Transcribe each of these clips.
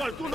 Qualcuno...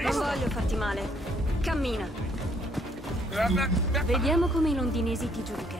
Non voglio farti male. Cammina. Vediamo come i londinesi ti giudicheranno.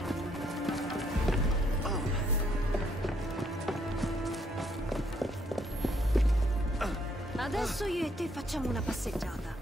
Adesso io e te facciamo una passeggiata.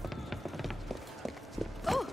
Oh!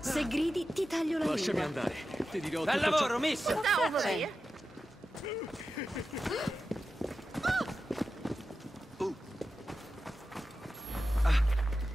Se gridi ti taglio la Lasciami lingua. andare. Ti dirò Bel tutto ciò- lavoro, miss!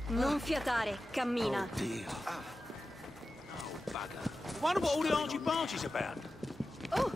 Non fiatare, cammina. Wonder what all the argy bargy's about. Oh!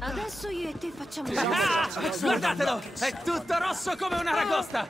Adesso io e te facciamo Ah, guardatelo! È tutto rosso come una ragosta!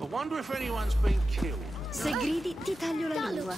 I anyone's been killed. Se gridi ti taglio la lingua.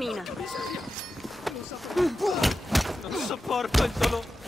Cammina. Non sopporto il dolore!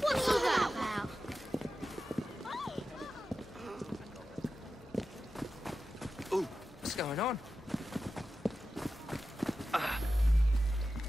What's all that about? What's going on?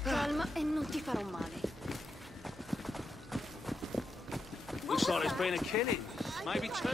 Calma e non ti farò male. Looks like there's been a killing. Maybe two.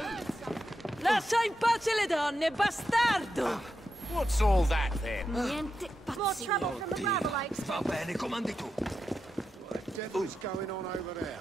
Lascia in pace le donne, bastardo! What's all that then? Niente expect. Va bene, comandi tu. What the devil's going on over there?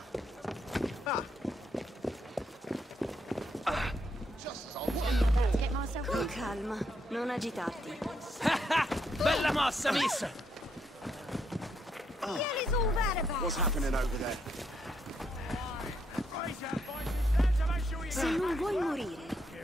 Get myself Con calma, non agitarti. Bella mossa, miss! About? What's happening over there? Se non vuoi morire,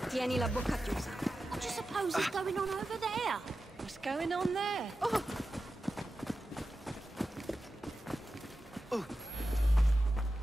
tieni la bocca chiusa. What do you suppose is going on over there? What's going on there?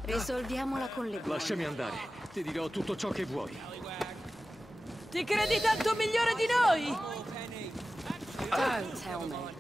Risolviamola con le buone. Lasciami andare. Ti dirò tutto ciò che vuoi. Ti credi tanto migliore di noi? Don't tell me.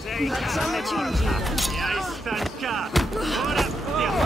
Sei Facciamoci un giro. Mi hai stancato. Ora andiamo.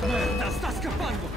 Merda, sta scappando!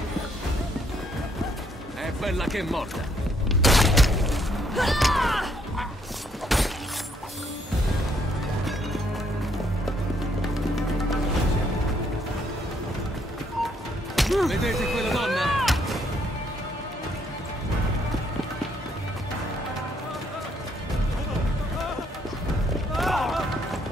È bella che è morta. Vedete quella donna?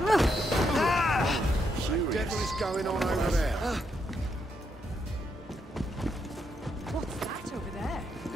What the devil is going on over there?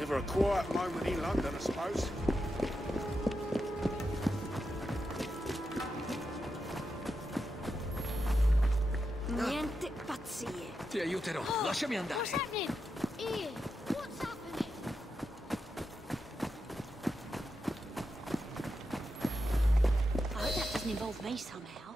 Never a quiet moment in London, I suppose. Niente pazzie. Ti aiuterò. Oh, lasciami andare. What's happening? Here. What's happening? I hope that doesn't involve me somehow.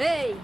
Ehi!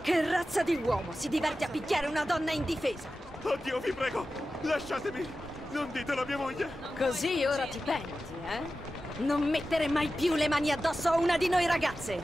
Che razza di uomo si diverte a picchiare una donna indifesa? Oddio, vi prego, lasciatemi. Non ditelo a mia moglie. Così ora ti penti, eh? Non mettere mai più le mani addosso a una di noi ragazze!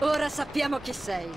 Ora sappiamo chi sei.